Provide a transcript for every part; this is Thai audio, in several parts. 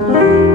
รั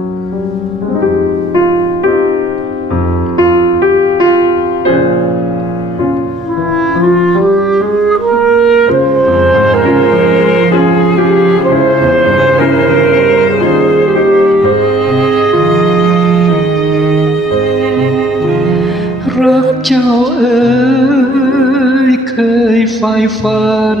ฝัน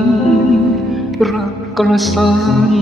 รักกระสัน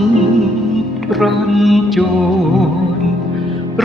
รันจวน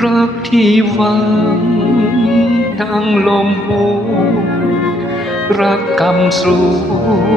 รักที่หวังดังลมโหยรักกำสู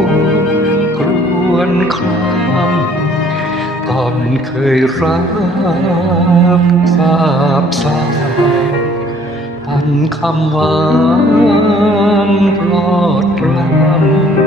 งกรวนครามก่อนเคยรักทราบสายปันคำหวานปลอดปรำ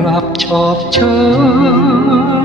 กลับชอบเชิ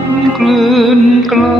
ญกลืนกล้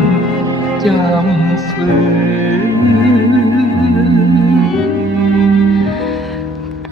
ำยำฝืน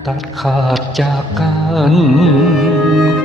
ตัดขาดจากกัน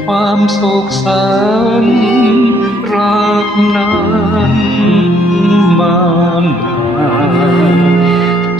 ความโศกสันรักนั้นมานาน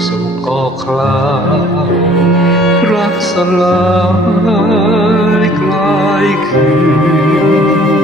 สุขก็คลายรักสลาย กลายคืน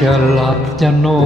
จะหลับจะนอ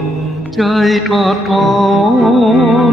นใจทอดทอ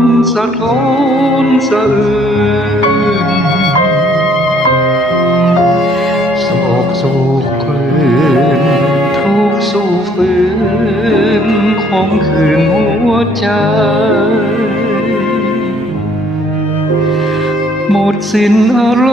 นสะท้อนสะอื้นโศกสู่คลื่นทุกสู่ฝืนของคืนหัวใจ หมดสิ้นอะไร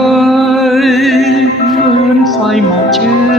เหมือนไฟหมดเชื้อ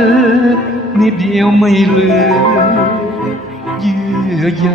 นิดเดียวไม่เหลือเยื่อใย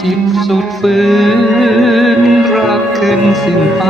จิตสุดฝืนรักขึ้นสิ้นไป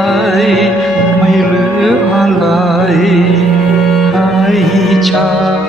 ไม่เหลืออะไรให้ฉัน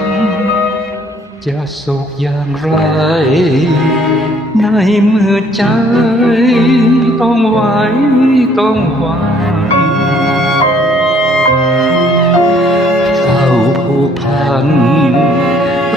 จะสุขอย่างไร ในมือใจต้องไหวต้องหวังเฝ้าผู้พัน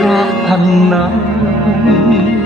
รักอันนั้น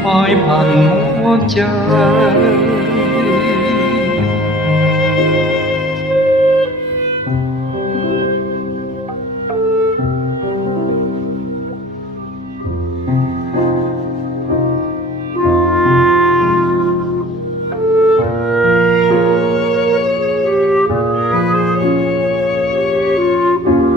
คอยพันหัวใจ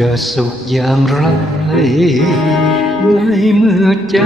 จะสุขอย่างไร ในเมื่อใจ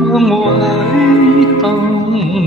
ต้องไหวต้อง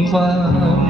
หวัง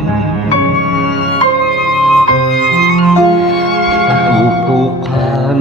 เฝ้าผูกพัน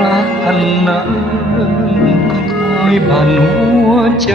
รักอันนั้นคอยบันหัวใจ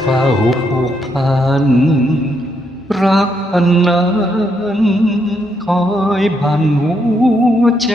เฝ้าผูกพัน รักอันนั้นคอยบันหัวใจ